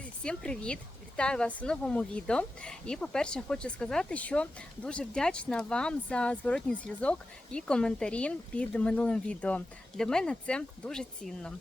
Всім привіт! Вітаю вас у новому відео. І, по-перше, хочу сказати, що дуже вдячна вам за зворотній зв'язок і коментарі під минулим відео. Для мене це дуже цінно.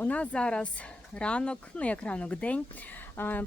У нас зараз ранок, ну як ранок, день,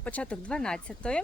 початок 12-ї.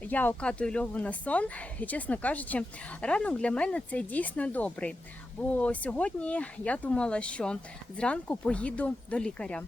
Я окатую льову на сон, і, чесно кажучи, ранок для мене це дійсно добрий. Бо сьогодні я думала, що зранку поїду до лікаря.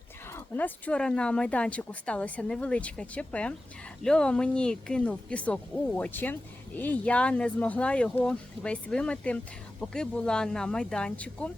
У нас вчора на майданчику сталося невеличке ЧП. Льова мені кинув пісок у очі, і я не змогла його весь вимити, поки була на майданчику.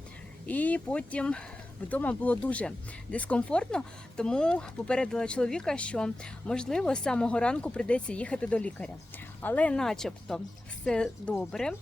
І потім вдома було дуже дискомфортно, тому попередила чоловіка, що можливо з самого ранку прийдеться їхати до лікаря. Але, начебто, все добре.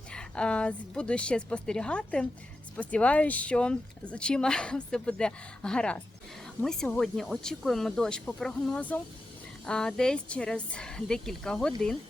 Буду ще спостерігати. Сподіваюся, що з очима все буде гаразд. Ми сьогодні очікуємо дощ по прогнозу десь через декілька годин.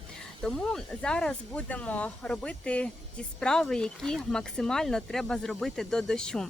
Тому зараз будемо робити ті справи, які максимально треба зробити до дощу.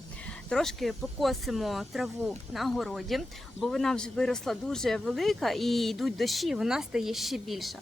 Трошки покосимо траву на городі, бо вона вже виросла дуже велика і йдуть дощі, вона стає ще більша.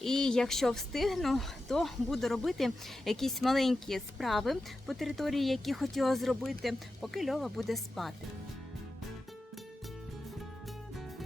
І якщо встигну, то буду робити якісь маленькі справи по території, які хотіла зробити, поки Льова буде спати.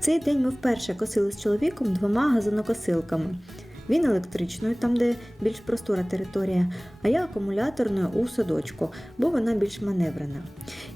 Цей день ми вперше косили з чоловіком двома газонокосилками. Він електричною, там де більш простора територія, а я акумуляторною у садочку, бо вона більш маневрена.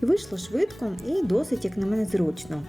І вийшло швидко і досить, як на мене, зручно.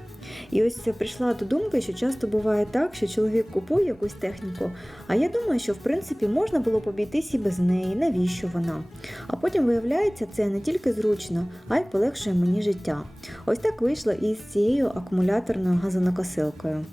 І ось прийшла до думки, що часто буває так, що чоловік купує якусь техніку, а я думаю, що в принципі можна було б обійтись і без неї, навіщо вона. А потім виявляється, це не тільки зручно, а й полегшує мені життя. Ось так вийшло і з цією акумуляторною газонокосилкою.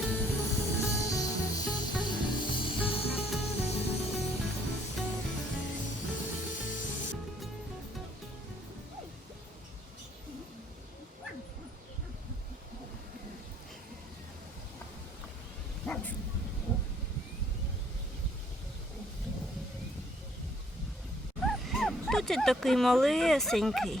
Ти такий малесенький?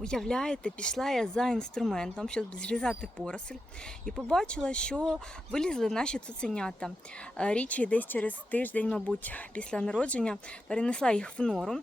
Уявляєте, пішла я за інструментом, щоб зрізати поросль, і побачила, що вилізли наші цуценята. Річ Річі десь через тиждень, мабуть, після народження перенесла їх в нору,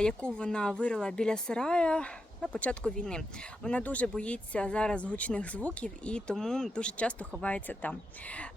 яку вона вирила біля сарая. На початку війни вона дуже боїться зараз гучних звуків і тому дуже часто ховається там.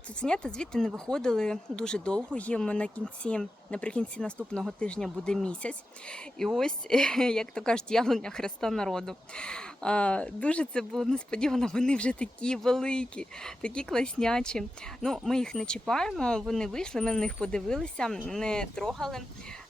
Цуценята звідти не виходили дуже довго. Їм на кінці, наприкінці наступного тижня буде місяць. І ось, як то кажуть, явлення Христа народу. Дуже це було несподівано. Вони вже такі великі, такі класнячі. Ну, ми їх не чіпаємо, вони вийшли, ми на них подивилися, не трогали.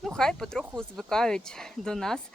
Ну, хай потроху звикають до нас,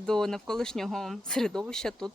до навколишнього середовища тут.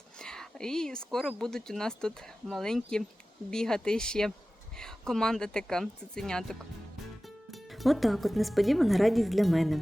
І скоро будуть у нас тут маленькі бігати ще. Команда така цуценяток. Отак, от несподівана радість для мене.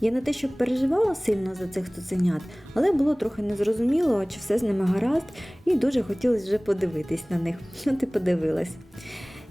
Я не те, щоб переживала сильно за цих цуценят, але було трохи незрозуміло, чи все з ними гаразд, і дуже хотілося вже подивитись на них. Ну, ти подивилась.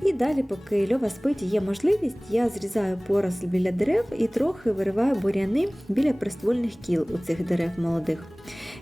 І далі, поки Льова спить є можливість, я зрізаю поросль біля дерев і трохи вириваю буряни біля приствольних кіл у цих дерев молодих.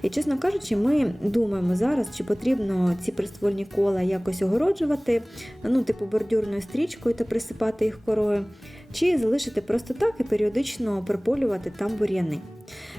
І чесно кажучи, ми думаємо зараз, чи потрібно ці приствольні кола якось огороджувати, ну, типу бордюрною стрічкою та присипати їх корою, чи залишити просто так і періодично приполювати там бур'яни.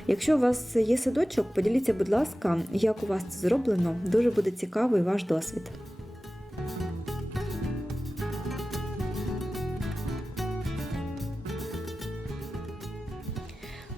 Якщо у вас є садочок, поділіться, будь ласка, як у вас це зроблено. Дуже буде цікавий ваш досвід.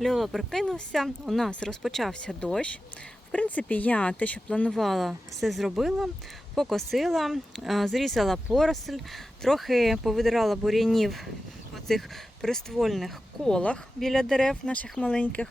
Льова прокинувся, у нас розпочався дощ. В принципі, я те, що планувала, все зробила, покосила, е, зрізала поросль, трохи повидирала бур'янів у цих приствольних колах біля дерев наших маленьких.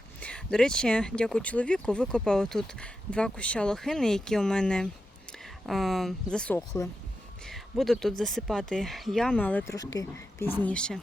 До речі, дякую чоловіку, викопав тут два куща лохини, які у мене е, засохли. Буду тут засипати ями, але трошки пізніше.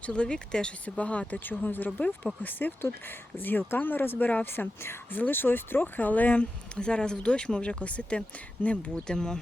Чоловік теж ось багато чого зробив, покосив тут, з гілками розбирався. Залишилось трохи, але зараз в дощ ми вже косити не будемо.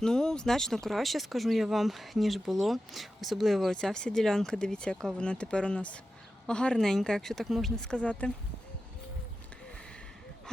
Ну, значно краще, скажу я вам, ніж було. Особливо оця вся ділянка, дивіться, яка вона тепер у нас гарненька, якщо так можна сказати.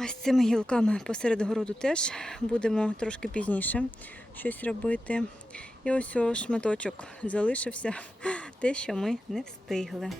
Ось цими гілками посеред городу теж будемо трошки пізніше щось робити. І ось о шматочок залишився, те, що ми не встигли.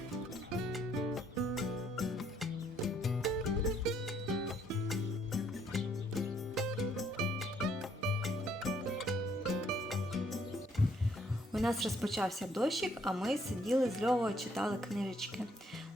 У нас розпочався дощик, а ми сиділи з Льовою, читали книжечки.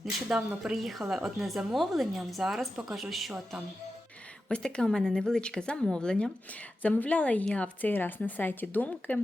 Нещодавно приїхало одне замовлення, зараз покажу, що там. Ось таке у мене невеличке замовлення. Замовляла я в цей раз на сайті Думки.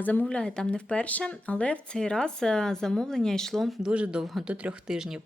Замовляю там не вперше, але в цей раз замовлення йшло дуже довго, до трьох тижнів.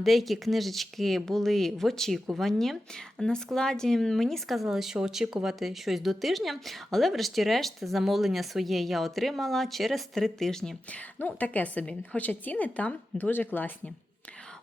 Деякі книжечки були в очікуванні на складі. Мені сказали, що очікувати щось до тижня, але, врешті-решт, замовлення своє я отримала через три тижні. Ну, таке собі, хоча ціни там дуже класні.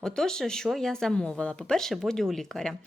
Отож, що я замовила? По-перше, боді у лікаря.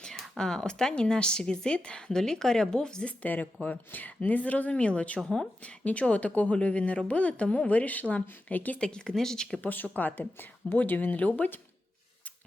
Останній наш візит до лікаря був з істерикою. Не зрозуміло чого, нічого такого Льові не робили, тому вирішила якісь такі книжечки пошукати. Бодю він любить.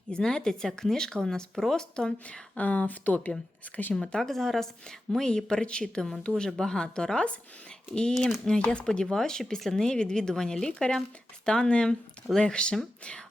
І знаєте, ця книжка у нас просто а, в топі, скажімо так, зараз. Ми її перечитуємо дуже багато раз. І я сподіваюся, що після неї відвідування лікаря стане легшим,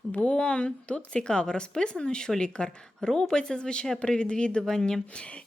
бо тут цікаво розписано, що лікар робить зазвичай при відвідуванні.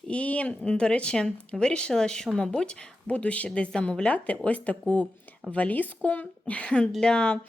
І, до речі, вирішила, що, мабуть, буду ще десь замовляти ось таку валізку для.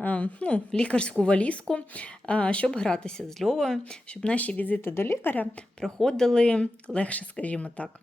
Е, Ну, лікарську валізку, е, щоб гратися з Льовою, щоб наші візити до лікаря проходили легше, скажімо так.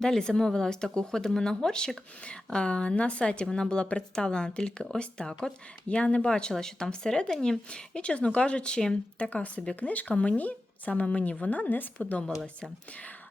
Далі замовила ось таку ходимо на горщик. На сайті вона була представлена тільки ось так. от. Я не бачила, що там всередині. І, чесно кажучи, така собі книжка мені, саме мені, вона не сподобалася.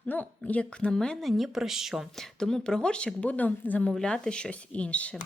Ну, як на мене, ні про що. Тому про горщик буду замовляти щось інше.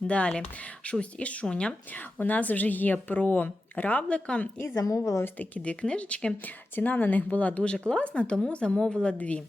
Далі, Шусь і Шуня. У нас вже є про раблика і замовила ось такі дві книжечки. Ціна на них була дуже класна, тому замовила дві.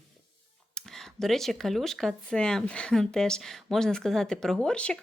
До речі, калюшка це теж можна сказати про горщик.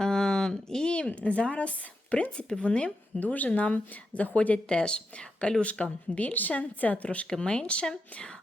Е, І зараз, в принципі, вони дуже нам заходять теж. Калюшка більше, ця трошки менше.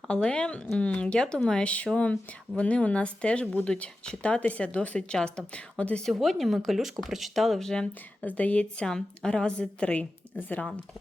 Але я думаю, що вони у нас теж будуть читатися досить часто. От сьогодні ми калюшку прочитали вже, здається, рази три зранку.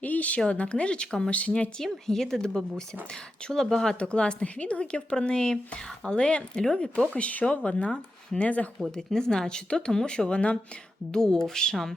І ще одна книжечка Мишеня Тім їде до бабусі. Чула багато класних відгуків про неї, але Льові поки що вона не заходить. Не знаю, чи то тому, що вона довша,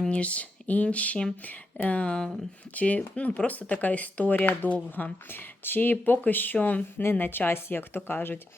ніж інші, е, чи ну, просто така історія довга, чи поки що не на часі, як то кажуть.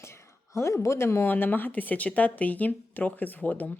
Але будемо намагатися читати її трохи згодом.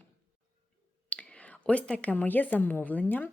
Ось таке моє замовлення.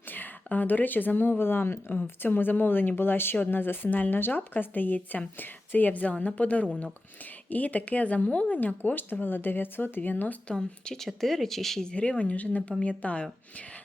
До речі, замовила е, в цьому замовленні була ще одна засинальна жабка, здається, це я взяла на подарунок. І таке замовлення коштувало 990 чи 4 чи 6 гривень, вже не пам'ятаю.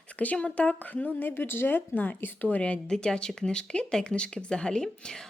Скажімо так, ну не бюджетна історія дитячі книжки та й книжки взагалі.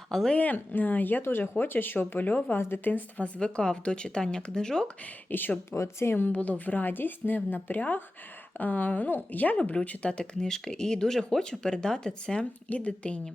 Але е, я дуже хочу, щоб Льова з дитинства звикав до читання книжок і щоб це йому було в радість, не в напряг. Ну, я люблю читати книжки і дуже хочу передати це і дитині.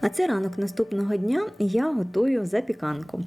А це ранок наступного дня я готую запіканку.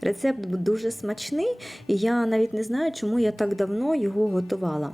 Рецепт дуже смачний, і я навіть не знаю, чому я так давно його готувала.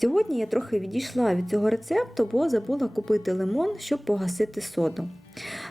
Сьогодні я трохи відійшла від цього рецепту, бо забула купити лимон, щоб погасити соду.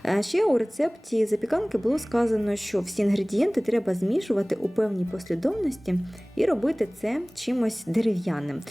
Е, Ще у рецепті запіканки було сказано, що всі інгредієнти треба змішувати у певній послідовності і робити це чимось дерев'яним.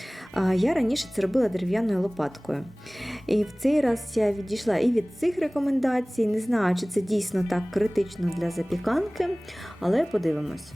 Я раніше це робила дерев'яною лопаткою. І в цей раз я відійшла і від цих рекомендацій. Не знаю, чи це дійсно так критично для запіканки, але подивимось.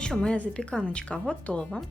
Ну що, моя запіканочка готова.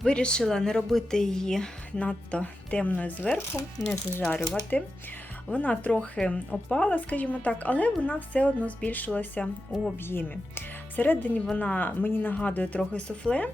Вирішила не робити її надто темною зверху, не зажарювати. Вона трохи опала, скажімо так, але вона все одно збільшилася у об'ємі. Всередині вона мені нагадує трохи суфле,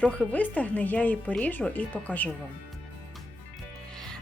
трохи вистагне, я її поріжу і покажу вам.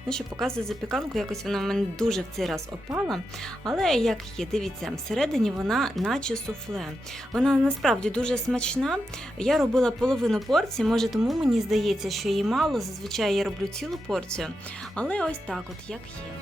Ну що, показую запіканку, якось вона в мене дуже в цей раз опала. Але як є, дивіться, всередині вона наче суфле. Вона насправді дуже смачна. Я робила половину порції, може тому мені здається, що її мало. Зазвичай я роблю цілу порцію. Але ось так, от як є.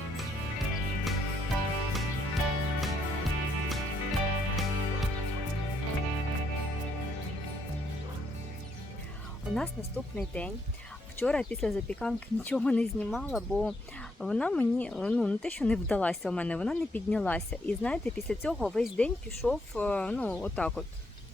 У нас наступний день. Вчора після запіканки нічого не знімала, бо вона мені ну не те, що не вдалася у мене, вона не піднялася. І знаєте, після цього весь день пішов е, ну отак, от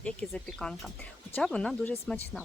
як і запіканка. Хоча вона дуже смачна.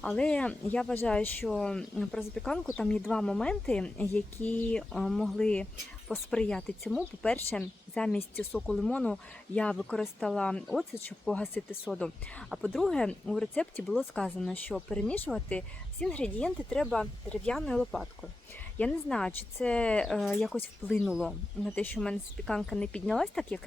Але я вважаю, що про запіканку там є два моменти, які е, могли посприяти цьому. По-перше, замість соку лимону я використала оцет, щоб погасити соду. А по-друге, у рецепті було сказано, що перемішувати всі інгредієнти треба дерев'яною лопаткою. Я не знаю, чи це е, якось вплинуло на те, що в мене запіканка не піднялась так, як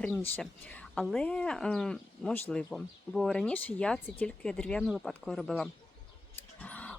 раніше, але е, можливо, бо раніше я це тільки дерев'яною лопаткою робила.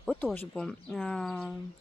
Отож, бо е,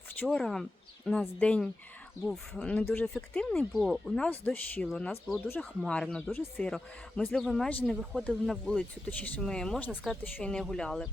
вчора у нас день був не дуже ефективний, бо у нас дощило, у нас було дуже хмарно, дуже сиро. Ми з Льовою майже не виходили на вулицю, точніше, ми можна сказати, що і не гуляли.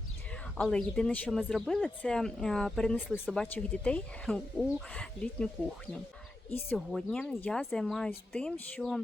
Але єдине, що ми зробили, це е, перенесли собачих дітей у літню кухню. І сьогодні я займаюся тим, що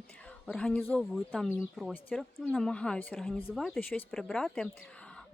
організовую там їм простір, ну, намагаюся організувати щось прибрати.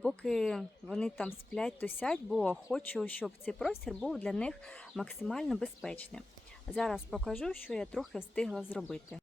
Поки вони там сплять, тусять, бо хочу, щоб цей простір був для них максимально безпечним. Зараз покажу, що я трохи встигла зробити.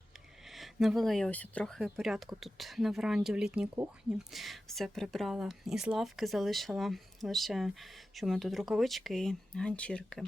Навела я ось трохи порядку тут на веранді в літній кухні. Все прибрала із лавки, залишила лише що в мене тут рукавички і ганчірки.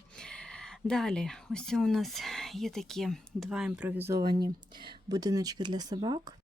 Далі, ось у нас є такі два імпровізовані будиночки для собак.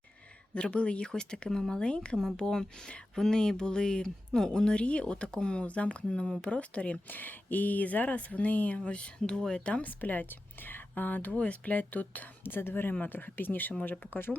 Зробили їх ось такими маленькими, бо вони були ну, у норі, у такому замкненому просторі. І зараз вони ось двоє там сплять, а двоє сплять тут за дверима, трохи пізніше може покажу.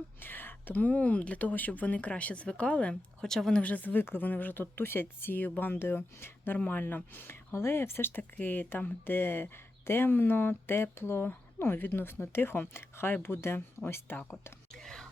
Тому для того, щоб вони краще звикали, хоча вони вже звикли, вони вже тут тусять цією бандою нормально. Але все ж таки там, де темно, тепло, ну відносно тихо, хай буде ось так от.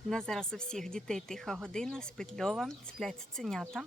У нас зараз у всіх дітей тиха година, спить Льова, сплять цуценята.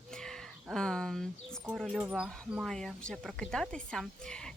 Ем, Скоро Льова має вже прокидатися,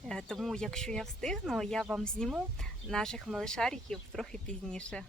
Е, тому якщо я встигну, я вам зніму наших малишариків трохи пізніше.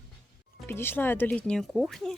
Підійшла я до літньої кухні,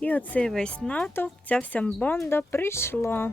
і оцей весь натовп, ця вся банда прийшла.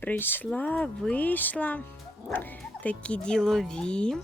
Прийшла, вийшла. Такі ділові.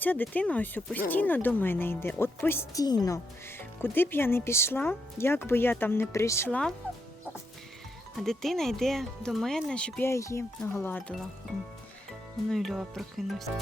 Оця дитина ось постійно до мене йде. От постійно. Куди б я не пішла, як би я там не прийшла, а дитина йде до мене, щоб я її нагладила. Воно і Льова прокинувся.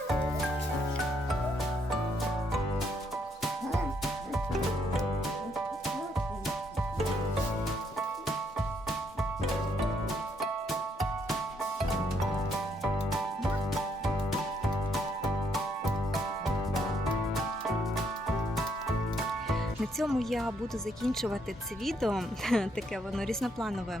Цьому я буду закінчувати це відео. Таке воно різнопланове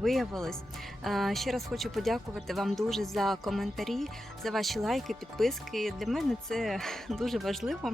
виявилось. Е, Ще раз хочу подякувати вам дуже за коментарі, за ваші лайки, підписки. Для мене це дуже важливо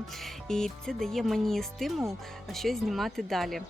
і це дає мені стимул щось знімати далі.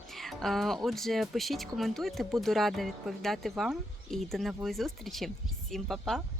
Е, Отже, пишіть, коментуйте, буду рада відповідати вам. І до нової зустрічі. Всім па-па!